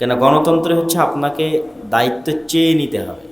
কেন গণতন্ত্রে হচ্ছে আপনাকে দায়িত্ব চেয়ে নিতে হবে।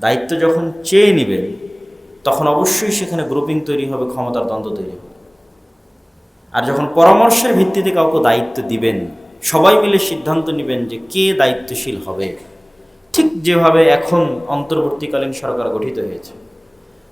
দায়িত্ব যখন চেয়ে নেবেন, তখন অবশ্যই সেখানে গ্রুপিং তৈরি হবে, ক্ষমতার দ্বন্দ্ব তৈরি হবে। আর যখন পরামর্শের ভিত্তিতে কাউকে দায়িত্ব দিবেন, সবাই মিলে সিদ্ধান্ত নেবেন যে কে দায়িত্বশীল হবে। ঠিক যেভাবে এখন অন্তর্বর্তীকালীন সরকার গঠিত হয়েছে।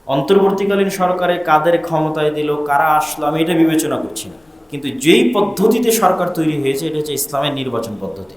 অন্তর্বর্তীকালীন সরকারে কাদের ক্ষমতায় দিল, কারা আসলো, আমি এটা বিবেচনা করছি না। কিন্তু যেই পদ্ধতিতে সরকার তৈরি হয়েছে, এটা হচ্ছে ইসলামের নির্বাচন পদ্ধতি।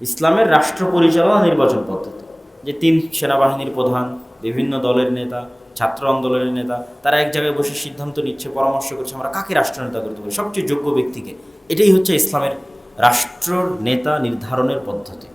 ইসলামের রাষ্ট্র পরিচালনা নির্বাচন পদ্ধতি। যে তিন সেনাবাহিনীর প্রধান, বিভিন্ন দলের নেতা, ছাত্র আন্দোলনের নেতা, তারা এক জায়গায় বসে সিদ্ধান্ত নিচ্ছে, পরামর্শ করছে, আমরা কাকে রাষ্ট্রনেতা করতে পারি সবচেয়ে যোগ্য ব্যক্তিকে। এটাই হচ্ছে ইসলামের রাষ্ট্র নেতা নির্ধারণের পদ্ধতি।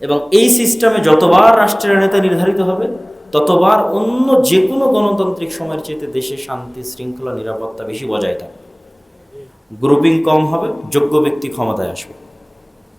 এবং এই সিস্টেমে যতবার রাষ্ট্রের নেতা নির্ধারিত হবে, ততবার অন্য যে কোনো গণতান্ত্রিক সময়ের চেয়ে দেশে শান্তি, শৃঙ্খলা, নিরাপত্তা বেশি বজায় থাকে। গ্রুপিং কম হবে, যোগ্য ব্যক্তি ক্ষমতায় আসবে।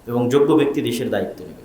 এবং যোগ্য ব্যক্তি দেশের দায়িত্ব নেবে।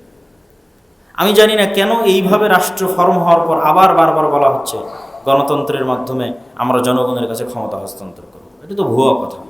আমি জানি না কেন এইভাবে রাষ্ট্র ফর্ম হওয়ার পর আবার বারবার বলা হচ্ছে, গণতন্ত্রের মাধ্যমে আমরা জনগণের কাছে ক্ষমতা হস্তান্তর করব। এটা তো ভুয়া কথা।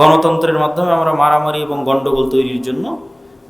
গণতন্ত্রের মাধ্যমে আমরা মারামারি এবং গণ্ডগোল তৈরির জন্য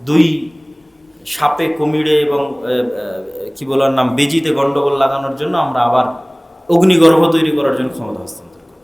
দুই সাপে কুমিরে এবং কি বলার নাম, বেজিতে গণ্ডগোল লাগানোর জন্য আমরা আবার অগ্নিগর্ভ তৈরি করার জন্য ক্ষমতা হস্তান্তর করব।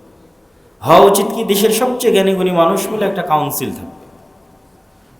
হওয়া উচিত কি দেশের সবচেয়ে জ্ঞানীগুণী মানুষ মিলে একটা কাউন্সিল থাকবে?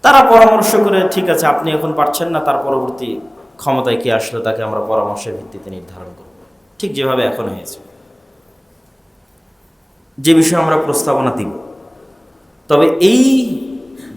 তারা পরামর্শ করে, ঠিক আছে, আপনি এখন পারছেন না, তার পরবর্তী ক্ষমতায় কে আসলে তাকে আমরা পরামর্শের ভিত্তিতে নির্ধারণ করব। ঠিক যেভাবে এখন হয়েছে। যে বিষয়ে আমরা প্রস্তাবনা দিব, তবে এই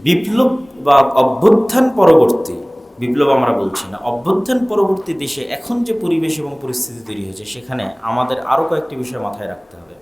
বিপ্লব বা অভ্যুত্থান পরবর্তী, বিপ্লব আমরা বলছি না, অভ্যুত্থান পরবর্তী দেশে এখন যে পরিবেশ এবং পরিস্থিতি তৈরি হয়েছে, সেখানে আমাদের আরও কয়েকটি বিষয় মাথায় রাখতে হবে।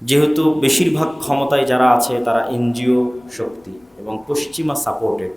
যেহেতু বেশিরভাগ ক্ষমতায় যারা আছে, তারা এনজিও শক্তি এবং পশ্চিমা সাপোর্টেড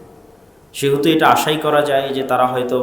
সেহেতু এটা আশাই করা যায় যে তারা হয়তো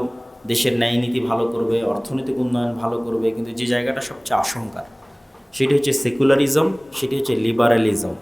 দেশের ন্যায় নীতি ভালো করবে, অর্থনৈতিক উন্নয়ন ভালো করবে, কিন্তু যে জায়গাটা সবচেয়ে আশঙ্কার সেটি হচ্ছে সেকুলারিজম সেটি হচ্ছে লিবারালিজম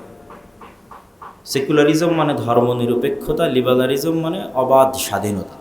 সেকুলারিজম মানে ধর্মনিরপেক্ষতা লিবারালিজম মানে অবাধ স্বাধীনতা।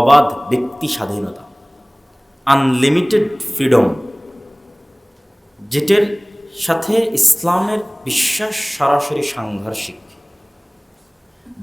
অবাধ ব্যক্তি স্বাধীনতা। আনলিমিটেড ফ্রিডম যেটার সাথে ইসলামের বিশ্বাস সরাসরি সাংঘর্ষিক।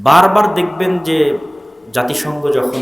বারবার দেখবেন যে জাতিসংঘ যখন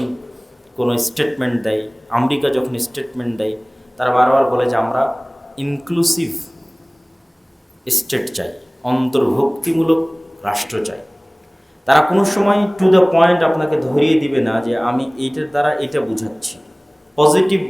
কোনো স্টেটমেন্ট দেয়, আমেরিকা যখন স্টেটমেন্ট দেয়, তারা বারবার বলে যে আমরা ইনক্লুসিভ স্টেট চাই, অন্তর্ভুক্তিমূলক রাষ্ট্র চাই। তারা কোনো সময় টু দ্য পয়েন্ট আপনাকে ধরিয়ে দিবে না যে আমি এইটার দ্বারা এটা বুঝাচ্ছি। পজিটিভ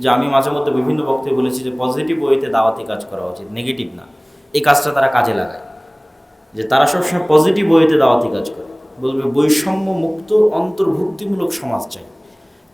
যে আমি মাঝে মধ্যে বিভিন্ন বক্তব্যে বলেছি যে পজিটিভ ওয়েতে দাওয়াতি কাজ করা উচিত নেগেটিভ না। এই কাজটা তারা কাজে লাগায়। যে তারা সবসময় পজিটিভ ওয়েতে দাওয়াতি কাজ করে। বলবে বৈষম্য মুক্ত অন্তর্ভুক্তিমূলক সমাজ চাই।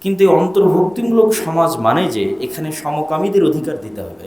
কিন্তু এই অন্তর্ভুক্তিমূলক সমাজ মানে যে, এখানে সমকামীদের অধিকার দিতে হবে।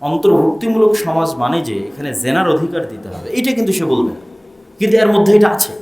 অন্তর্ভুক্তিমূলক সমাজ মানে যে, এখানে জেনার অধিকার দিতে হবে। এটা কিন্তু সে বলবে কিন্তু এর মধ্যে এটা আছে।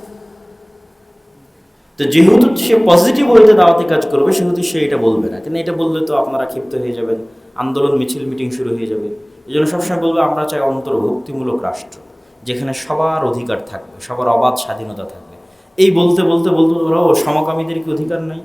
তো যেহেতু সে পজিটিভ ওয়েতে দাওয়াতি কাজ করবে, সেহেতু সে এটা বলবে না। কিন্তু এটা বললে তো আপনারা ক্ষিপ্ত হয়ে যাবেন। আন্দোলন, মিছিল, মিটিং শুরু হয়ে যাবে। এই জন্য সবসময় বলবে, আমরা চাই অন্তর্ভুক্তিমূলক রাষ্ট্র। যেখানে সবার অধিকার থাকবে, সবার অবাধ স্বাধীনতা থাকবে। এই বলতে বলতে বলতে ও সমকামীদের কি অধিকার নাই?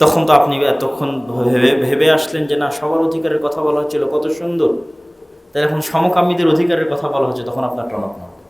তখন তো আপনি এতক্ষণ ভেবে ভেবে আসলেন যে না, সবার অধিকারের কথা বলা হচ্ছিল, কত সুন্দর। তাই এখন সমকামীদের অধিকারের কথা বলা হচ্ছে, তখন আপনার টনক নড়বে।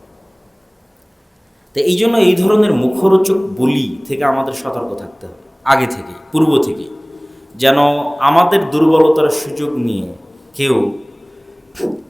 তো এই জন্য এই ধরনের মুখরোচক বলি থেকে আমাদের সতর্ক থাকতে হবে, আগে থেকে পূর্ব থেকে যেন আমাদের দুর্বলতার সুযোগ নিয়ে কেউ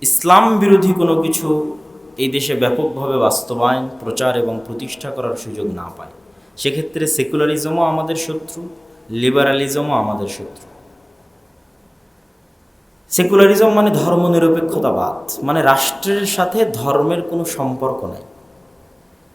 ইসলাম বিরোধী কোনো কিছু এই দেশে ব্যাপকভাবে বাস্তবায়ন, প্রচার এবং প্রতিষ্ঠা করার সুযোগ না পায়। সেক্ষেত্রে সেকুলারিজমও আমাদের শত্রু, লিবারালিজমও আমাদের শত্রু। সেকুলারিজম মানে ধর্মনিরপেক্ষতাবাদ মানে রাষ্ট্রের সাথে ধর্মের কোনো সম্পর্ক নাই।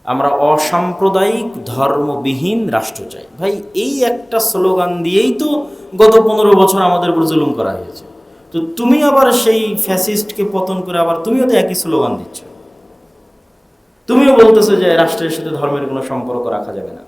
আমরা অসাম্প্রদায়িক, ধর্মবিহীন রাষ্ট্র চাই। ভাই, এই একটা স্লোগান দিয়েই তো গত পনেরো বছর আমাদের উপর জুলুম করা হয়েছে। তো তুমি আবার সেই ফ্যাসিস্টকে পতন করে আবার তুমিও তো একই স্লোগান দিচ্ছ। তুমিও বলতেছো যে রাষ্ট্রের সাথে ধর্মের কোনো সম্পর্ক রাখা যাবে না।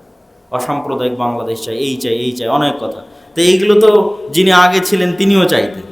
অসাম্প্রদায়িক বাংলাদেশ চাই, এই চাই এই চাই, অনেক কথা। তো এইগুলো তো যিনি আগে ছিলেন তিনিও চাইতেন।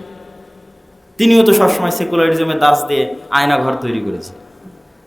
তিনিও তো সবসময় সেকুলারিজমের দাস দিয়ে আয়না ঘর তৈরি করেছে।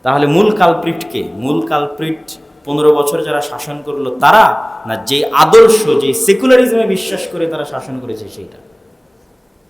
তাহলে মূল কালপ্রিটকে মূল কালপ্রিট পনেরো বছর যারা শাসন করল তারা? না যে আদর্শ যে সেকুলারিজমে বিশ্বাস করে তারা শাসন করেছে সেইটা?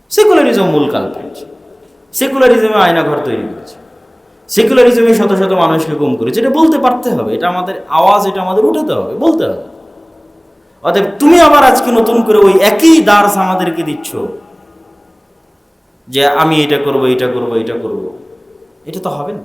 সেকুলারিজম মূল কালপ্রিট সেকুলারিজমে আয়নাঘর তৈরি করেছে। সেকুলারিজমে শত শত মানুষকে গুম করেছে। এটা বলতে পারতে হবে। এটা আমাদের আওয়াজ, এটা আমাদের উঠাতে হবে। বলতে হবে। অতএব তুমি আবার আজকে নতুন করে ওই একই দার্স আমাদেরকে দিচ্ছ যে আমি এটা করব এটা করব এটা করব। এটা তো হবে না।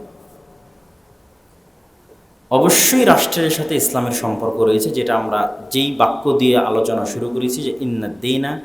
অবশ্যই রাষ্ট্রের সাথে ইসলামের সম্পর্ক রয়েছে, যেটা আমরা যেই বাক্য দিয়ে আলোচনা শুরু করেছি যে, ইন্না দিনা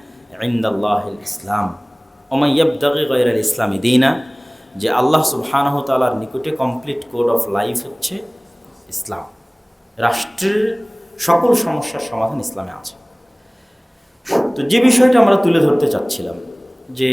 ইন্দাল্লাহ ইসলাম। ওমাইয়াবদাগি গয়রাল ইসলামী দিনা, যে আল্লাহ সুবহানাহ তালার নিকটে কমপ্লিট কোড অফ লাইফ হচ্ছে ইসলাম। রাষ্ট্রের সকল সমস্যার সমাধান ইসলামে আছে। তো যে বিষয়টা আমরা তুলে ধরতে চাচ্ছিলাম, যে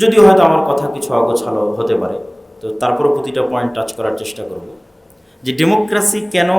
যদিও হয়তো আমার কথা কিছু অগোছালো হতে পারে, তো তারপরও প্রতিটা পয়েন্ট টাচ করার চেষ্টা করব। যে ডেমোক্রেসি কেন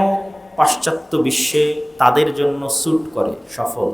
পাশ্চাত্য বিশ্বে তাদের জন্য স্যুট করে, সফল,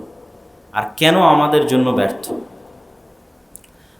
আর কেন আমাদের জন্য ব্যর্থ?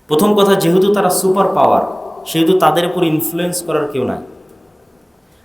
প্রথম কথা, যেহেতু তারা সুপার পাওয়ার, সেহেতু তাদের উপর ইনফ্লুয়েন্স করার কেউ নাই।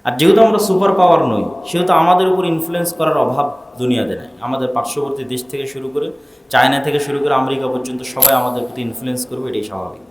আর যেহেতু আমরা সুপার পাওয়ার নই, সেহেতু আমাদের উপর ইনফ্লুয়েন্স করার অভাব দুনিয়াতে নাই। আমাদের পার্শ্ববর্তী দেশ থেকে শুরু করে, চায়না থেকে শুরু করে আমেরিকা পর্যন্ত সবাই আমাদের প্রতি ইনফ্লুয়েন্স করবে, এটাই স্বাভাবিক।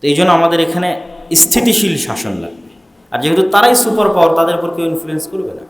তো এই জন্য আমাদের এখানে স্থিতিশীল শাসন লাগবে। আর যেহেতু তারাই সুপার পাওয়ার, তাদের উপর কেউ ইনফ্লুয়েন্স করবে না।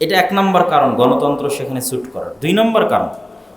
এটা এক নম্বর কারণ, গণতন্ত্র সেখানে স্যুট করার। দুই নম্বর কারণ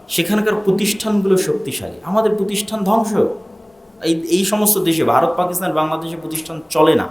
সেখানকার প্রতিষ্ঠানগুলো শক্তিশালী। আমাদের প্রতিষ্ঠান ধ্বংস এই এই সমস্ত দেশে, ভারত, পাকিস্তান বাংলাদেশে প্রতিষ্ঠান চলে না।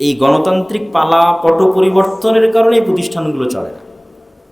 এই গণতান্ত্রিক পালা পট পরিবর্তনের কারণে এই প্রতিষ্ঠানগুলো চলে না।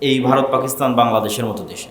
এই ভারত, পাকিস্তান, বাংলাদেশের মতো দেশে।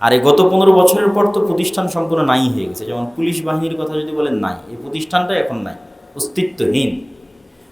আর এই গত পনেরো বছরের পর তো প্রতিষ্ঠান সম্পূর্ণ নাই হয়ে গেছে। যেমন পুলিশ বাহিনীর কথা যদি বলেন, নাই। এই প্রতিষ্ঠানটা এখন নাই। অস্তিত্বহীন।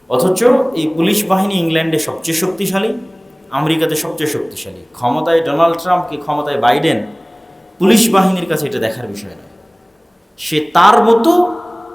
অথচ এই পুলিশ বাহিনী ইংল্যান্ডে সবচেয়ে শক্তিশালী। আমেরিকাতে সবচেয়ে শক্তিশালী। ক্ষমতায় ডোনাল্ড ট্রাম্প কি ক্ষমতায় বাইডেন পুলিশ বাহিনীর কাছে এটা দেখার বিষয় নয়। সে তার মতো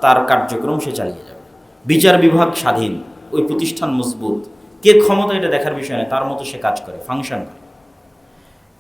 তার কার্যক্রম সে চালিয়ে যাবে। বিচার বিভাগ স্বাধীন, ওই প্রতিষ্ঠান মজবুত। কে ক্ষমতা এটা দেখার বিষয় নয়, তার মতো সে কাজ করে ফাংশন করে।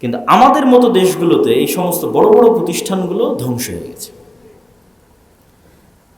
কিন্তু আমাদের মতো দেশগুলোতে এই সমস্ত বড় বড় প্রতিষ্ঠানগুলো ধ্বংস হয়ে গেছে।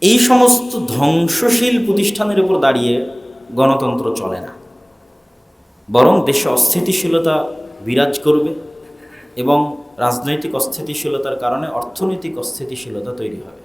এই সমস্ত ধ্বংসশীল প্রতিষ্ঠানের উপর দাঁড়িয়ে গণতন্ত্র চলে না। বরং দেশে অস্থিতিশীলতা বিরাজ করবে এবং রাজনৈতিক অস্থিতিশীলতার কারণে অর্থনৈতিক অস্থিতিশীলতা তৈরি হবে।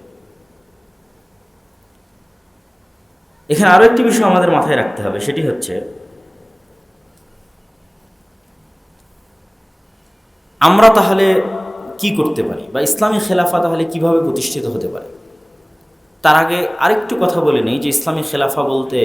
এখানে আরও একটি বিষয় আমাদের মাথায় রাখতে হবে, সেটি হচ্ছে আমরা তাহলে কি করতে পারি বা ইসলামী খেলাফা তাহলে কীভাবে প্রতিষ্ঠিত হতে পারে? তার আগে আরেকটু কথা বলে নেই যে ইসলামী খেলাফা বলতে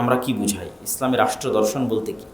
আমরা কি বুঝাই? ইসলামী রাষ্ট্র দর্শন বলতে কি?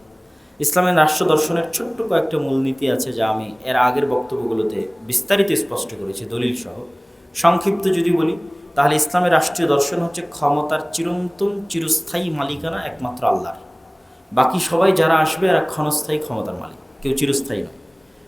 ইসলামের রাষ্ট্র দর্শনের ছোট্ট কয়েকটা মূলনীতি আছে যা আমি এর আগের বক্তব্যগুলোতে বিস্তারিত স্পষ্ট করেছি দলিল সহ সংক্ষিপ্ত যদি বলি, তাহলে ইসলামের রাষ্ট্রীয় দর্শন হচ্ছে ক্ষমতার চিরন্তন, চিরস্থায়ী মালিকানা একমাত্র আল্লাহর। বাকি সবাই যারা আসবে এরা ক্ষণস্থায়ী ক্ষমতার মালিক, কেউ চিরস্থায়ী নয়।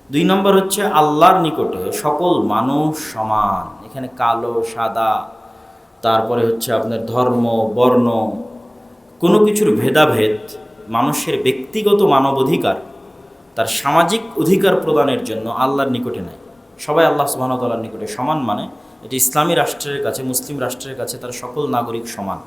দুই নম্বর হচ্ছে আল্লাহর নিকটে সকল মানুষ সমান, এখানে কালো, সাদা, তারপরে হচ্ছে আপনার ধর্ম, বর্ণ, কোনো কিছুর ভেদাভেদ মানুষের ব্যক্তিগত মানবাধিকার তার সামাজিক অধিকার প্রদানের জন্য আল্লাহর নিকটে নাই সবাই আল্লাহ সুবাহতাল্লাহর নিকটে সমান মানে এটি ইসলামী রাষ্ট্রের কাছে, মুসলিম রাষ্ট্রের কাছে তার সকল নাগরিক সমান,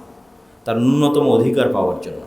তার ন্যূনতম অধিকার পাওয়ার জন্য।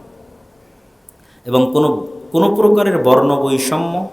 এবং কোনো কোনো প্রকারের বর্ণ বৈষম্য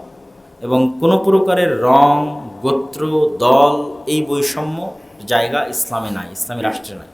এবং কোনো প্রকারের রং, গোত্র, দল এই বৈষম্য জায়গা ইসলামে নাই, ইসলামী রাষ্ট্রে নাই।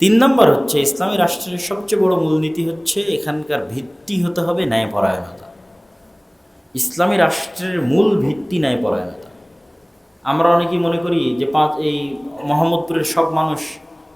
তিন নম্বর হচ্ছে, ইসলামী রাষ্ট্রের সবচেয়ে বড় মূলনীতি হচ্ছে, এখানকার ভিত্তি হতে হবে ন্যায়পরায়ণতা। ইসলামী রাষ্ট্রের মূল ভিত্তি ন্যায়পরায়ণতা। আমরা অনেকেই মনে করি যে পাঁচ, এই মোহাম্মদপুরের সব মানুষ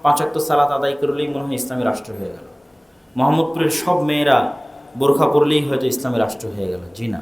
পাঁচাত্তর সালাত আদায় করলেই মনে হয় ইসলামী রাষ্ট্র হয়ে গেল। মোহাম্মদপুরের সব মেয়েরা বোরখা পড়লেই হয়তো ইসলামী রাষ্ট্র হয়ে গেল। জি না।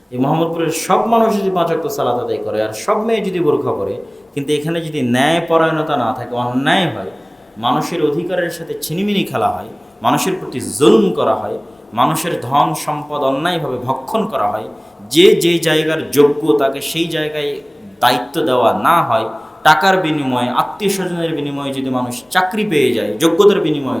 এই মোহাম্মদপুরের সব মানুষ যদি পাঁচাত্তর সালাত আদায় করে, আর সব মেয়ে যদি বোরখা পরে, কিন্তু এখানে যদি ন্যায়পরায়ণতা না থাকে, অন্যায় হয় মানুষের অধিকারের সাথে ছিনিমিনি খেলা হয়, মানুষের প্রতি জুলুম করা হয়, মানুষের ধন, সম্পদ অন্যায়ভাবে ভক্ষণ করা হয়, যে যে জায়গার যোগ্য তাকে সেই জায়গায় দায়িত্ব দেওয়া না হয়, টাকার বিনিময়ে আত্মীয় স্বজনের বিনিময়ে যদি মানুষ চাকরি পেয়ে যায়, যোগ্যতার বিনিময়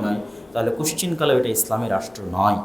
নয়, তাহলে কুশ্চিনকালে এটা ইসলামী রাষ্ট্র নয়।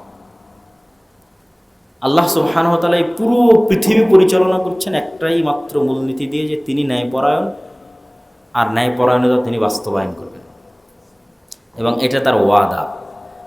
আল্লাহ সুবহানহতালা এই পুরো পৃথিবী পরিচালনা করছেন একটাই মাত্র মূলনীতি দিয়ে যে তিনি ন্যায়পরায়ণ, আর ন্যায়পরায়ণতা তিনি বাস্তবায়ন করবেন এবং এটা তার ওয়াদা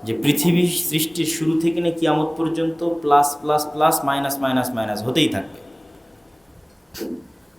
যে পৃথিবী সৃষ্টির শুরু থেকে নিয়ে কিয়ামত পর্যন্ত plus plus plus, minus minus minus হতেই থাকবে।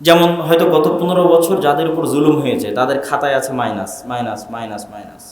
যেমন হয়তো গত পনেরো বছর যাদের উপর জুলুম হয়েছে, তাদের খাতায় আছে মাইনাস মাইনাস মাইনাস মাইনাস।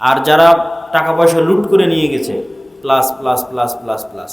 আর যারা টাকা পয়সা লুট করে নিয়ে গেছে, plus plus plus plus plus.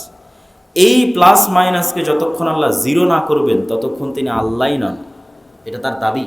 এই প্লাস, মাইনাসকে যতক্ষণ আল্লাহ জিরো না করবেন, ততক্ষণ তিনি আল্লাহই নন। এটা তার দাবি।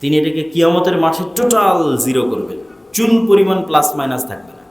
তিনি এটাকে কিয়ামতের মাঠে টোটাল জিরো করবেন। চুল পরিমাণ প্লাস মাইনাস থাকবে না।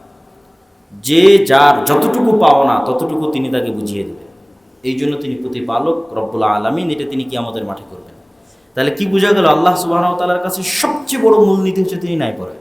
যে যার যতটুকু পাওনা, ততটুকু তিনি তাকে বুঝিয়ে দেবেন এই জন্য তিনি প্রতিপালক রব্বুল আলমিন এটা তিনি কি আমাদের মাঠে করবেন। তাহলে কি বোঝা গেল? আল্লাহ সুবাহ তালার কাছে সবচেয়ে বড় মূলনীতি হচ্ছে তিনি ন্যায় পড়েন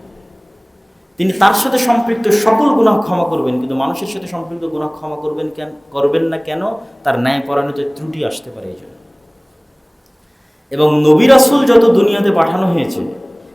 তিনি তার সাথে সম্পৃক্ত সকল গুনাহ ক্ষমা করবেন, কিন্তু মানুষের সাথে সম্পৃক্ত গুনাহ ক্ষমা করবেন কেন, করবেন না কেন? তার ন্যায় পরায়ণতে ত্রুটি আসতে পারে এই জন্য। এবং নবী রাসূল যত দুনিয়াতে পাঠানো হয়েছে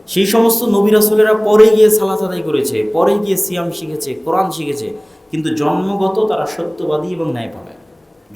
সেই সমস্ত নবী রাসূলেরা পরে গিয়ে সালাত আদায় করেছে, পরে গিয়ে সিয়াম শিখেছে, কোরআন শিখেছে, কিন্তু জন্মগত তারা সত্যবাদী এবং ন্যায়পরায়ণ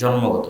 জন্মগত।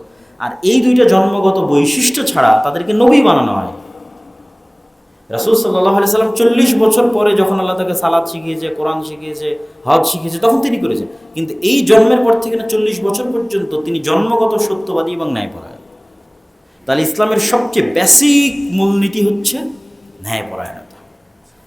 আর এই দুইটা জন্মগত বৈশিষ্ট্য ছাড়া তাদেরকে নবী বানানো হয়। রাসুল সাল্লাহ আলি সাল্লাম চল্লিশ বছর পরে যখন আল্লাহ তাকে সালাদ শিখিয়েছে, কোরআন শিখিয়েছে, হজ শিখিয়েছে, তখন তিনি করেছে। কিন্তু এই জন্মের পর থেকে না চল্লিশ বছর পর্যন্ত তিনি জন্মগত সত্যবাদী এবং ন্যায়পরায়ণ তাহলে ইসলামের সবচেয়ে বেসিক মূলনীতি হচ্ছে ন্যায়পরায়ণতা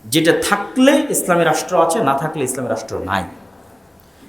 যেটা থাকলে ইসলামী রাষ্ট্র আছে, না থাকলে ইসলামী রাষ্ট্র নাই।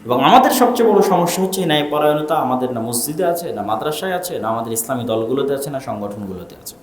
এবং আমাদের সবচেয়ে বড় সমস্যা হচ্ছে এই ন্যায়পরায়ণতা, আমাদের না মসজিদে আছে, না মাদ্রাসায় আছে, না আমাদের ইসলামী দলগুলোতে আছে, না সংগঠনগুলোতে আছে।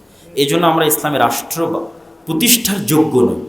এই জন্য আমরা ইসলামী রাষ্ট্র প্রতিষ্ঠার যোগ্য নই।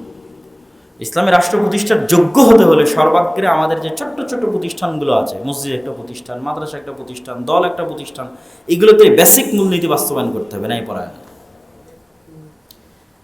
ইসলামী রাষ্ট্র প্রতিষ্ঠার যোগ্য হতে হলে সর্বাগ্রে আমাদের যে ছোট্ট ছোট্ট প্রতিষ্ঠানগুলো আছে, মসজিদ একটা প্রতিষ্ঠান, মাদ্রাসা একটা প্রতিষ্ঠান, দল একটা প্রতিষ্ঠান, এগুলোতে বেসিক মূলনীতি বাস্তবায়ন করতে হবে পড়ায়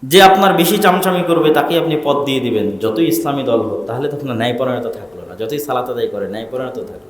যে আপনার বেশি চামচামি করবে তাকে আপনি পদ দিয়ে দিবেন। যতই ইসলামী দল হোক, তাহলে তো আপনার ন্যায়পরায়ণতা থাকল না। যতই সালাত আদায় করে, ন্যায়পরায়ণতা থাকল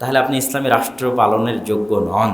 তাহলে আপনি ইসলামী রাষ্ট্র পালনের যোগ্য নন,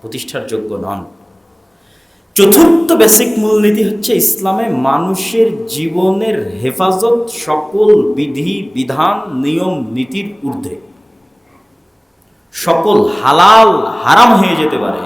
প্রতিষ্ঠার যোগ্য নন। চতুর্থ বেসিক মূলনীতি হচ্ছে ইসলামে মানুষের জীবনের হেফাজত সকল বিধি, বিধান, নিয়ম, নীতির ঊর্ধ্বে। সকল হালাল, হারাম হয়ে যেতে পারে,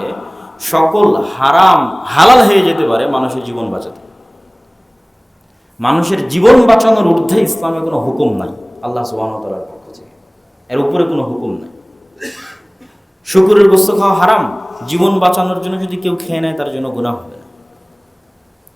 সকল হারাম, হালাল হয়ে যেতে পারে মানুষের জীবন বাঁচাতে। মানুষের জীবন বাঁচানোর ঊর্ধ্বে ইসলামে কোনো হুকুম নাই। আল্লাহ সুবাহতালার পক্ষ থেকে। এর উপরে কোনো হুকুম নাই। শুকুরের বস্তু খাওয়া হারাম। জীবন বাঁচানোর জন্য যদি কেউ খেয়ে নেয়, তার জন্য গুণা হবে না।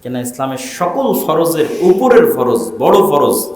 কেন ইসলামের সকল ফরজের উপরের ফরজ, বড় ফরজ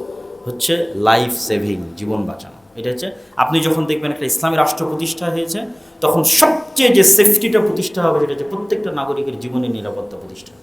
হচ্ছে লাইফ সেভিং জীবন বাঁচানো। এটা হচ্ছে, আপনি যখন দেখবেন একটা ইসলামী রাষ্ট্র প্রতিষ্ঠা হয়েছে, তখন সবচেয়ে যে সেফটিটা প্রতিষ্ঠা হবে, সেটা হচ্ছে প্রত্যেকটা নাগরিকের জীবনের নিরাপত্তা প্রতিষ্ঠা।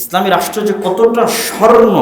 ইসলামী রাষ্ট্র যে কতটা স্বর্ণ,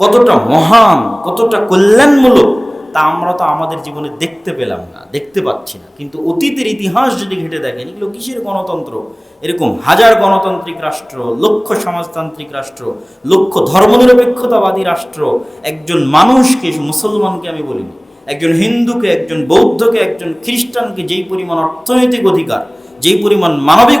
কতটা মহান, কতটা কল্যাণমূলক, তা আমরা তো আমাদের জীবনে দেখতে পেলাম না, দেখতে পাচ্ছি না। কিন্তু অতীতের ইতিহাস যদি ঘেটে দেখেন, এগুলো কিসের গণতন্ত্র? এরকম হাজার গণতান্ত্রিক রাষ্ট্র, লক্ষ সমাজতান্ত্রিক রাষ্ট্র, লক্ষ ধর্মনিরপেক্ষতাবাদী রাষ্ট্র, একজন মানুষকে, মুসলমানকে আমি বলিনি, একজন হিন্দুকে, একজন বৌদ্ধকে, একজন খ্রিস্টানকে যেই পরিমাণ অর্থনৈতিক অধিকার যেই পরিমাণ মানবিক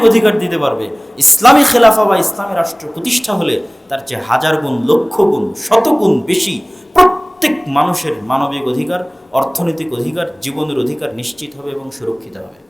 অধিকার দিতে পারবে, ইসলামী খেলাফা বা ইসলামী রাষ্ট্র প্রতিষ্ঠা হলে তার চেয়ে হাজার গুণ, লক্ষ গুণ, শত গুণ বেশি প্রত্যেক মানুষের মানবিক অধিকার, অর্থনৈতিক অধিকার, জীবনের অধিকার নিশ্চিত হবে এবং সুরক্ষিত হবে।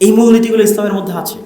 এই মূলনীতিগুলো ইসলামের মধ্যে আছে।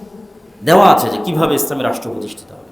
দেওয়া আছে যে কীভাবে ইসলামী রাষ্ট্র প্রতিষ্ঠিত হবে,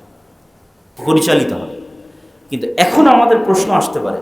পরিচালিত হবে। কিন্তু এখন আমাদের প্রশ্ন আসতে পারে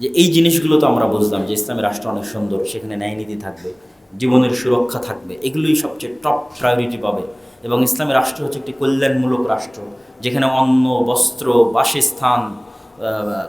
যে এই জিনিসগুলো তো আমরা বুঝলাম যে ইসলামী রাষ্ট্র অনেক সুন্দর, সেখানে ন্যায় নীতি থাকবে জীবনের সুরক্ষা থাকবে। এগুলোই সবচেয়ে টপ প্রায়োরিটি পাবে। এবং ইসলামী রাষ্ট্র হচ্ছে একটি কল্যাণমূলক রাষ্ট্র, যেখানে অন্ন, বস্ত্র, বাসস্থান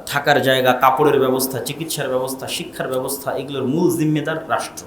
থাকার জায়গা, কাপড়ের ব্যবস্থা, চিকিৎসার ব্যবস্থা, শিক্ষার ব্যবস্থা, এগুলোর মূল জিম্মেদার রাষ্ট্র।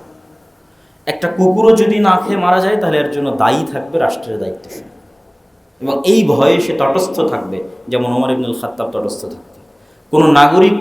একটা কুকুরও যদি না খেয়ে মারা যায়, তাহলে এর জন্য দায়ী থাকবে রাষ্ট্রের দায়িত্ব। এবং এই ভয়ে সে তটস্থ থাকবে, যেমন ওমর ইবনুল খাত্তাব তটস্থ থাকবে কোনো নাগরিক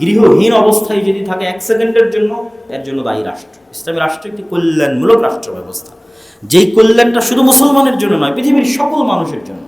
গৃহহীন অবস্থায় যদি থাকে এক সেকেন্ডের জন্য এর জন্য দায়ী রাষ্ট্র। ইসলামী রাষ্ট্র একটি কল্যাণমূলক রাষ্ট্র ব্যবস্থা। যেই কল্যাণটা শুধু মুসলমানের জন্য নয়, পৃথিবীর সকল মানুষের জন্য।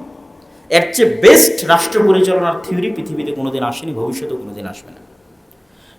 এর চেয়ে বেস্ট রাষ্ট্র পরিচালনার থিওরি পৃথিবীতে কোনোদিন আসেনি, ভবিষ্যতেও কোনোদিন আসবে না।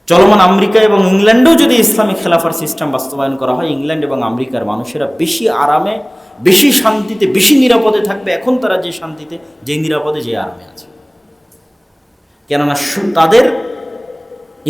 চলমান আমেরিকা এবং ইংল্যান্ডেও যদি ইসলামিক খেলাফার সিস্টেম বাস্তবায়ন করা হয়, ইংল্যান্ড এবং আমেরিকার মানুষেরা বেশি আরামে, বেশি শান্তিতে, বেশি নিরাপদে থাকবে। এখন তারা যে শান্তিতে যে নিরাপদে, যে আরামে আছে। কেননা তাদের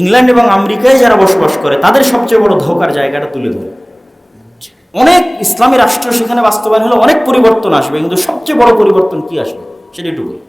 ইংল্যান্ড এবং আমেরিকায় যারা বসবাস করে, তাদের সবচেয়ে বড় ধোকার জায়গাটা তুলে ধরে। অনেক ইসলামী রাষ্ট্র সেখানে বাস্তবায়ন হলে অনেক পরিবর্তন আসবে, কিন্তু সবচেয়ে বড় পরিবর্তন কি আসবে? সেটা একটু বলি।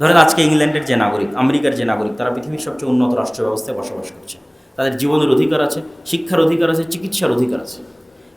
ধরেন আজকে ইংল্যান্ডের যে নাগরিক, আমেরিকার যে নাগরিক, তারা পৃথিবীর সবচেয়ে উন্নত রাষ্ট্র ব্যবস্থায় বসবাস করছে। তাদের জীবনের অধিকার আছে, শিক্ষার অধিকার আছে, চিকিৎসার অধিকার আছে।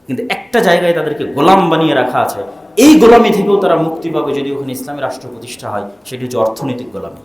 কিন্তু একটা জায়গায় তাদেরকে গোলাম বানিয়ে রাখা আছে, এই গোলামি থেকেও তারা মুক্তি পাবে যদি ওখানে ইসলামী রাষ্ট্র প্রতিষ্ঠা হয়, সেটি হচ্ছে অর্থনৈতিক গোলামি।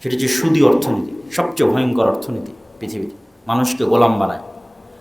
সেটা হচ্ছে সুদী অর্থনীতি, সবচেয়ে ভয়ঙ্কর অর্থনীতি পৃথিবীতে। মানুষকে গোলাম বানায়।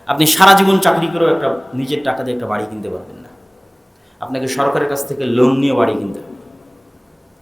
আপনি সারা জীবন চাকরি করেও একটা নিজের টাকা দিয়ে একটা বাড়ি কিনতে পারবেন না। আপনাকে সরকারের কাছ থেকে লোন নিয়ে বাড়ি কিনতে হবে।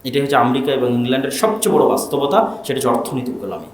এটা হচ্ছে আমেরিকা এবং ইংল্যান্ডের সবচেয়ে বড় বাস্তবতা, সেটা হচ্ছে অর্থনৈতিক গোলামি।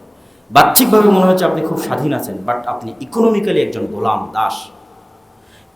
বাহ্যিকভাবে মনে হচ্ছে আপনি খুব স্বাধীন আছেন, বাট আপনি ইকোনমিক্যালি একজন গোলাম দাস।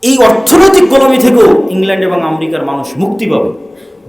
এই অর্থনৈতিক গোলামি থেকেও ইংল্যান্ড এবং আমেরিকার মানুষ মুক্তি পাবে,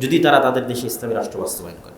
যদি তারা তাদের দেশে ইসলামী রাষ্ট্র বাস্তবায়ন করে।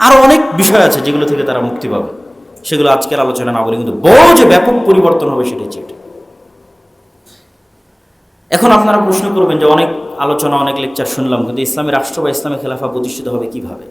আরও অনেক বিষয় আছে যেগুলো থেকে তারা মুক্তি পাবে। সেগুলো আজকের আলোচনা না বলে, কিন্তু বড় যে ব্যাপক পরিবর্তন হবে সেটা হচ্ছে এখন আপনারা প্রশ্ন করবেন যে অনেক আলোচনা, অনেক লেকচার শুনলাম, কিন্তু ইসলামী রাষ্ট্র বা ইসলামী খেলাফা প্রতিষ্ঠিত হবে কীভাবে?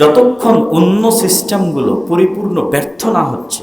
যতক্ষণ অন্য সিস্টেমগুলো পরিপূর্ণ ব্যর্থ না হচ্ছে,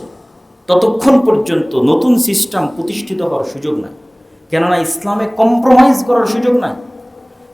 ততক্ষণ পর্যন্ত নতুন সিস্টেম প্রতিষ্ঠিত হওয়ার সুযোগ নাই। কেননা ইসলামে কম্প্রোমাইজ করার সুযোগ নাই।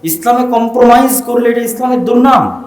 ইসলামে কম্প্রোমাইজ করলে এটা ইসলামের দুর্নাম।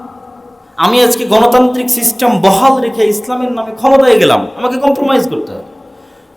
আমি আজকে গণতান্ত্রিক সিস্টেম বহাল রেখে ইসলামের নামে ক্ষমতায় গেলাম। আমাকে কম্প্রোমাইজ করতে হবে।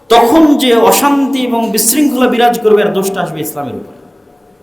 তখন যে অশান্তি এবং বিশৃঙ্খলা বিরাজ করবে আর দোষটা আসবে ইসলামের উপরে।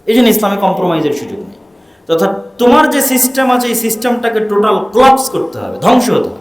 এই জন্য ইসলামে কম্প্রোমাইজের সুযোগ নেই। তথা তোমার যে সিস্টেম আছে, এই সিস্টেমটাকে টোটাল ক্লাপস করতে হবে, ধ্বংস হতে হবে।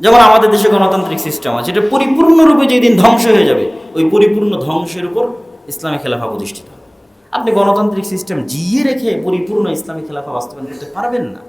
যেমন আমাদের দেশে গণতান্ত্রিক সিস্টেম আছে, এটা পরিপূর্ণরূপে যেদিন ধ্বংস হয়ে যাবে, ওই পরিপূর্ণ ধ্বংসের উপর ইসলামী খেলাফা প্রতিষ্ঠিত হবে। আপনি গণতান্ত্রিক সিস্টেম জিয়ে রেখে পরিপূর্ণ ইসলামী খেলাফা বাস্তবায়ন করতে পারবেন না।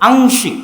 আংশিক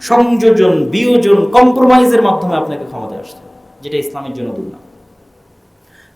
সংযোজন, বিয়োজন, কম্প্রোমাইজের মাধ্যমে আপনাকে ক্ষমতায় আসতে যেটা ইসলামের জন্য দুর্নাম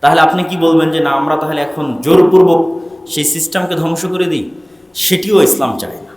তাহলে আপনি কি বলবেন যে, না, আমরা তাহলে এখন জোরপূর্বক সেই সিস্টেমকে ধ্বংস করে দিই সেটিও ইসলাম চায় না।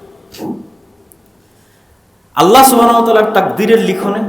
আল্লাহ সুবাহতালার তাকদিরের লিখনে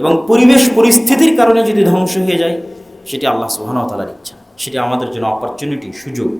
এবং পরিবেশ পরিস্থিতির কারণে যদি ধ্বংস হয়ে যায়, সেটি আল্লাহ সুবাহতালার ইচ্ছা। সেটি আমাদের জন্য অপরচুনিটি সুযোগ।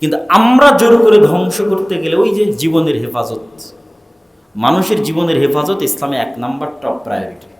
কিন্তু আমরা জোর করে ধ্বংস করতে গেলে ওই যে জীবনের হেফাজত, মানুষের জীবনের হেফাজত ইসলামে এক নাম্বার টপ প্রায়োরিটি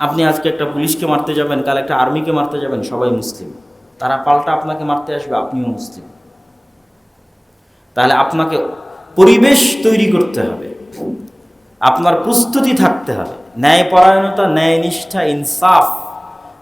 আপনি আজকে একটা পুলিশকে মারতে যাবেন, কাল একটা আর্মিকে মারতে যাবেন, সবাই মুসলিম। তারা পাল্টা আপনাকে মারতে আসবে, আপনিও মুসলিম। তাহলে আপনাকে পরিবেশ তৈরি করতে হবে, আপনার প্রস্তুতি থাকতে হবে। ন্যায়পরায়ণতা, ন্যায়নিষ্ঠা, ইনসাফ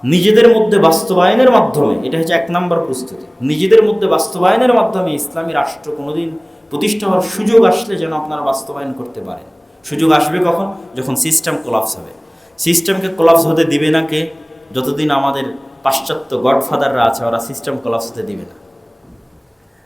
নিজেদের মধ্যে বাস্তবায়নের মাধ্যমে, এটা হচ্ছে এক নম্বর প্রস্তুতি, নিজেদের মধ্যে বাস্তবায়নের মাধ্যমে ইসলামী রাষ্ট্র কোনোদিন প্রতিষ্ঠা হওয়ার সুযোগ আসলে যেন আপনারা বাস্তবায়ন করতে পারেন। সুযোগ আসবে কখন? যখন সিস্টেম কোলাপস হবে। সিস্টেমকে কোলাপস হতে দিবে না কে? যতদিন আমাদের পাশ্চাত্য গডফাদাররা আছে, ওরা সিস্টেম কোলাপস হতে দিবে না।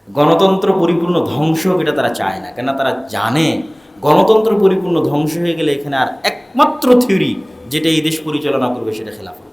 গণতন্ত্র পরিপূর্ণ ধ্বংস হোক, এটা তারা চায় না। কেন তারা জানে, গণতন্ত্র পরিপূর্ণ ধ্বংস হয়ে গেলে এখানে আর একমাত্র থিওরি যেটা এই দেশ পরিচালনা করবে, সেটা খেলাফা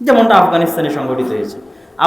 যেমনটা আফগানিস্তানে সংগঠিত হয়েছে।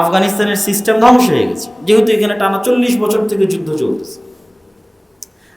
আফগানিস্তানের সিস্টেম ধ্বংস হয়ে গেছে। যেহেতু এখানে টানা চল্লিশ বছর থেকে যুদ্ধ চলতেছে।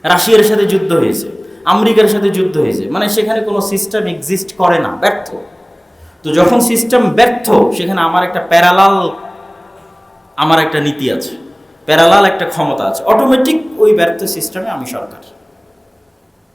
রাশিয়ার সাথে যুদ্ধ হয়েছে, আমেরিকার সাথে যুদ্ধ হয়েছে মানে সেখানে কোনো সিস্টেম এক্সিস্ট করে না, ব্যর্থ। তো যখন সিস্টেম ব্যর্থ, সেখানে আমার একটা প্যারালাল আমার একটা নীতি আছে প্যারালাল একটা ক্ষমতা আছে। অটোমেটিক ওই ব্যর্থ সিস্টেমে আমি সরকার।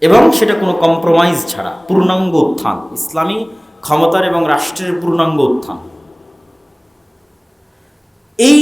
এবং সেটা কোনো কম্প্রোমাইজ ছাড়া, পূর্ণাঙ্গ উত্থান, ইসলামী ক্ষমতার এবং রাষ্ট্রের পূর্ণাঙ্গ উত্থান। এই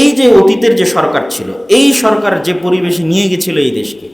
এই যে অতীতের যে সরকার ছিল, এই সরকার যে পরিবেশে নিয়ে গেছিল এই দেশকে,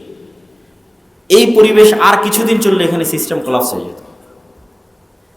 এই পরিবেশ আর কিছুদিন চললে এখানে সিস্টেম কলাপস হয়ে যেত।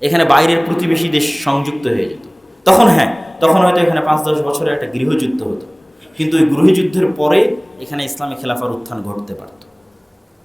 এখানে বাইরের প্রতিবেশী দেশ সংযুক্ত হয়ে যেত। তখন হ্যাঁ তখন হয়তো এখানে পাঁচ দশ বছরে একটা গৃহযুদ্ধ হতো। কিন্তু ওই গৃহযুদ্ধের পরে এখানে ইসলামী খেলাফার উত্থান ঘটতে পারত।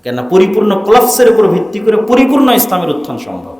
কেননা পরিপূর্ণ কলাপসের উপর ভিত্তি করে পরিপূর্ণ ইসলামের উত্থান সম্ভব।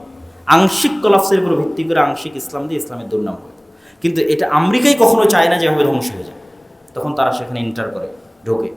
আংশিক কলাপসের উপর ভিত্তি করে আংশিক ইসলাম দিয়ে ইসলামের দুর্নাম হয়। কিন্তু এটা আমেরিকাই কখনো চায় না যেভাবে ধ্বংস হয়ে যায় তখন তারা সেখানে এন্টার করে, ঢোকে।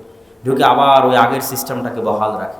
ঢুকে আবার ওই আগের সিস্টেমটাকে বহাল রাখে।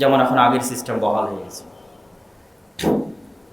যেমন এখন আগের সিস্টেম বহাল হয়ে গেছে।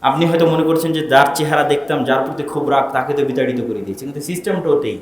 আপনি হয়তো মনে করছেন যে যার চেহারা দেখতাম, যার প্রতি খুব রাগ, তাকে তো বিতাড়িত করে দিয়েছে। কিন্তু সিস্টেমটা ওটাই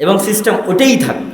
এবং সিস্টেম ওটাই থাকবে।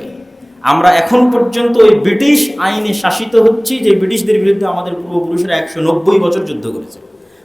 আমরা এখন পর্যন্ত ওই ব্রিটিশ আইনে শাসিত হচ্ছি, যে ব্রিটিশদের বিরুদ্ধে আমাদের পূর্বপুরুষেরা একশো নব্বই বছর যুদ্ধ করেছে।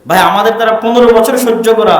ভাই, আমাদের দ্বারা পনেরো বছর সহ্য করা,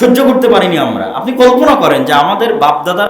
সহ্য করতে পারিনি আমরা। আপনি কল্পনা করেন যে আমাদের বাপদাদা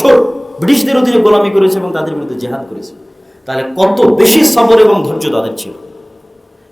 ব্রিটিশদের অধীনে গোলামি করেছে এবং তাদের বিরুদ্ধে জেহাদ করেছে। তাহলে কত বেশি সবর এবং ধৈর্য তাদের ছিল।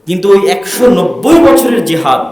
কিন্তু ওই একশো নব্বই বছরের জেহাদ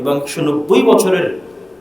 এবং একশো নব্বই বছরের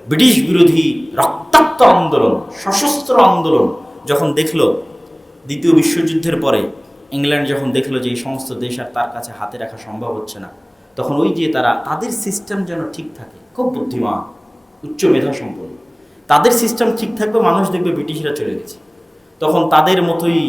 ব্রিটিশ বিরোধী রক্তাক্ত আন্দোলন, সশস্ত্র আন্দোলন যখন দেখল দ্বিতীয় বিশ্বযুদ্ধের পরে ইংল্যান্ড যখন দেখল যে এই সমস্ত দেশ আর তার কাছে হাতে রাখা সম্ভব হচ্ছে না, তখন ওই যে তারা, তাদের সিস্টেম যেন ঠিক থাকে, খুব বুদ্ধিমান, উচ্চ মেধা সম্পন্ন, তাদের সিস্টেম ঠিক থাকবে, মানুষ দেখবে ব্রিটিশরা চলে গেছে। তখন তাদের মতোই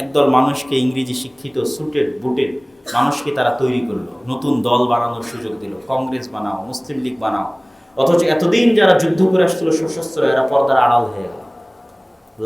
একদল মানুষকে ইংরেজি শিক্ষিত সুটেড বুটেড মানুষকে তারা তৈরি করল, নতুন দল বানানোর সুযোগ দিল কংগ্রেস বানাও, মুসলিম লীগ বানাও, অথচ এতদিন যারা যুদ্ধ করে আসছিল সশস্ত্র, এরা পর্দার আড়াল হয়ে গেল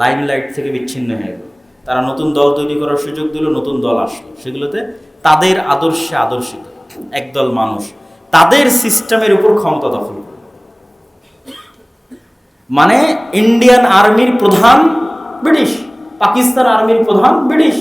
লাইন লাইট থেকে বিচ্ছিন্ন হয়ে গেল। তারা নতুন দল তৈরি করার সুযোগ দিল, নতুন দল আসলো। সেগুলোতে তাদের আদর্শে আদর্শিত, একদল মানুষ। তাদের সিস্টেমের উপর ক্ষমতা দখল মানে ইন্ডিয়ান আর্মির প্রধান ব্রিটিশ, পাকিস্তান আর্মির প্রধান ব্রিটিশ,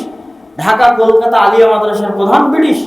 ঢাকা, কলকাতা, আলিয়া মাদ্রাসার প্রধান ব্রিটিশ।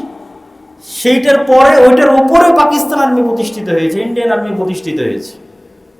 সেইটার পরে, ওইটার উপরে পাকিস্তান আর্মি প্রতিষ্ঠিত হয়েছে, ইন্ডিয়ান আর্মি প্রতিষ্ঠিত হয়েছে।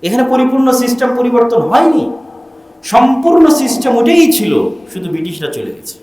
এখানে পরিপূর্ণ সিস্টেম পরিবর্তন হয়নি। সম্পূর্ণ সিস্টেম ওটাই ছিল, শুধু ব্রিটিশরা চলে গেছে।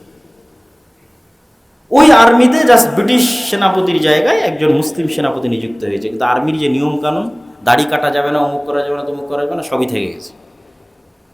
ওই আর্মিতে জাস্ট ব্রিটিশ সেনাপতির জায়গায় একজন মুসলিম সেনাপতি নিযুক্ত হয়েছে। কিন্তু আর্মির যে নিয়ম কানুন দাড়ি কাটা যাবে না, অমুক করা যাবে না, তমুক করা যাবে না, সবই থেকে গেছে।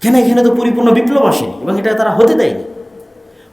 কেন এখানে তো পরিপূর্ণ বিপ্লব আসেনি, এবং এটা তারা হতে দেয়নি।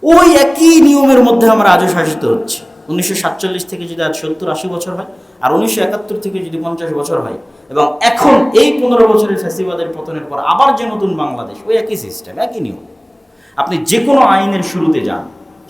ওই একই নিয়মের মধ্যে আমরা আজও শাসিত হচ্ছে। উনিশশো সাতচল্লিশ থেকে যদি আজ সত্তর আশি বছর হয়, আর উনিশশো একাত্তর থেকে যদি পঞ্চাশ বছর হয়, এবং এখন এই পনেরো বছরের ফ্যাসিবাদের পতনের পর আবার যে নতুন বাংলাদেশ, ওই একই সিস্টেম একই নিয়ম। আপনি যে কোনো আইনের শুরুতে যান,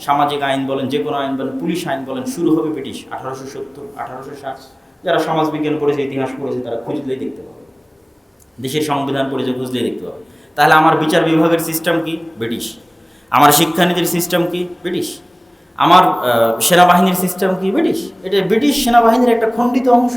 সামাজিক আইন বলেন যে কোনো আইন বলেন, পুলিশ আইন বলেন, শুরু হবে ব্রিটিশ, আঠারোশো সত্তর, আঠারোশো ষাট। যারা সমাজবিজ্ঞান পড়েছে, ইতিহাস পড়েছে, তারা খুঁজলেই দেখতে পাবে। দেশের সংবিধান পড়েছে, খুঁজলেই দেখতে পাবে। তাহলে আমার বিচার বিভাগের সিস্টেম কি? ব্রিটিশ। আমার শিক্ষানীতির সিস্টেম কি? ব্রিটিশ। আমার সেনাবাহিনীর সিস্টেম কি ব্রিটিশ? এটা ব্রিটিশ সেনাবাহিনীর একটা খণ্ডিত অংশ।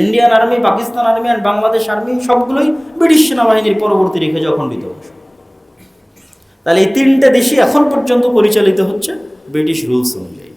Indian army Pakistan army and Bangladesh army সবগুলোই ব্রিটিশ সেনাবাহিনীর পরবর্তী রেখে খণ্ডিত অংশ। তাহলে এই তিনটে দেশই এখন পর্যন্ত পরিচালিত হচ্ছে ব্রিটিশ রুলস অনুযায়ী।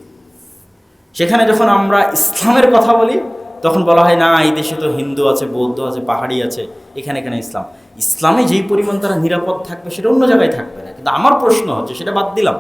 সেখানে যখন আমরা ইসলামের কথা বলি, তখন বলা হয়, না, এই দেশে তো হিন্দু আছে, বৌদ্ধ আছে, পাহাড়ি আছে, এখানে এখানে ইসলাম। ইসলামে যেই পরিমাণ তারা নিরাপদ থাকবে, সেটা অন্য জায়গায় থাকবে না। কিন্তু আমার প্রশ্ন হচ্ছে, সেটা বাদ দিলাম।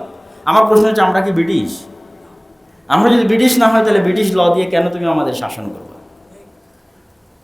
আমার প্রশ্ন হচ্ছে, আমরা কি ব্রিটিশ? আমরা যদি ব্রিটিশ না হয়, তাহলে ব্রিটিশ ল দিয়ে কেন তুমি আমাদের শাসন করবে?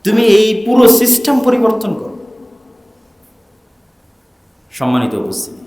তুমি এই পুরো সিস্টেম পরিবর্তন করো। সম্মানিত উপস্থিতি।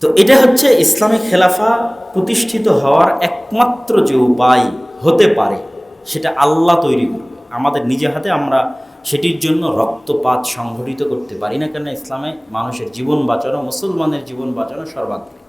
তো এটা হচ্ছে ইসলামী খেলাফা প্রতিষ্ঠিত হওয়ার একমাত্র যে উপায় হতে পারে, সেটা আল্লাহ তৈরি করবে। আমাদের নিজে হাতে আমরা সেটির জন্য রক্তপাত সংঘটিত করতে পারি না কেন? ইসলামে মানুষের জীবন বাঁচানো, মুসলমানের জীবন বাঁচানো সর্বাগ্রে।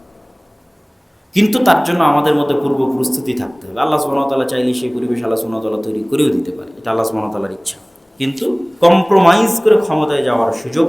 কিন্তু তার জন্য আমাদের মধ্যে পূর্ব প্রস্তুতি থাকতে হবে। আল্লাহ সুবহানাহু চাইলে সেই পরিবেশ আল্লাহ সুবহানাহু তৈরি করেও দিতে পারে। এটা আল্লাহ সুবহানাহু ইচ্ছা। কিন্তু কম্প্রোমাইজ করে ক্ষমতায় যাওয়ার সুযোগ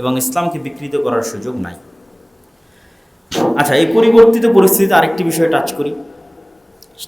এবং ইসলামকে বিকৃত করার সুযোগ নাই। আচ্ছা এই পরিবর্তিত পরিস্থিতিতে আরেকটি বিষয় টাচ করি।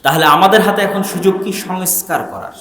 তাহলে আমাদের হাতে এখন সুযোগ কি? সংস্কার করার।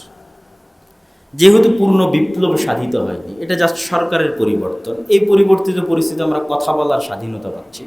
যেহেতু পূর্ণ বিপ্লব সাধিত হয়নি, এটা জাস্ট সরকারের পরিবর্তন। এই পরিবর্তিত পরিস্থিতি আমরা কথা বলার স্বাধীনতা পাচ্ছি।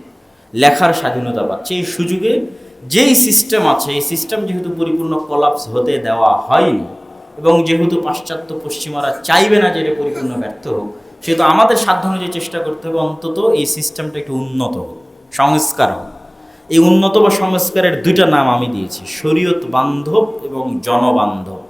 লেখার স্বাধীনতা পাচ্ছি। এই সুযোগে যেই সিস্টেম আছে, এই সিস্টেম যেহেতু পরিপূর্ণ কলাপস হতে দেওয়া হয়নি এবং যেহেতু পাশ্চাত্য পশ্চিমারা চাইবে না যে এটা পরিপূর্ণ ব্যর্থ হোক, সেহেতু আমাদের সাধ্য অনুযায়ী চেষ্টা করতে হবে অন্তত এই সিস্টেমটা একটু উন্নত হোক, সংস্কার হোক। এই উন্নত বা সংস্কারের দুইটা নাম আমি দিয়েছি, শরীয়ত বান্ধব এবং জনবান্ধব।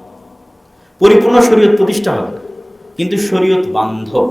পরিপূর্ণ শরীয়ত প্রতিষ্ঠা হবে, কিন্তু শরীয়ত বান্ধব।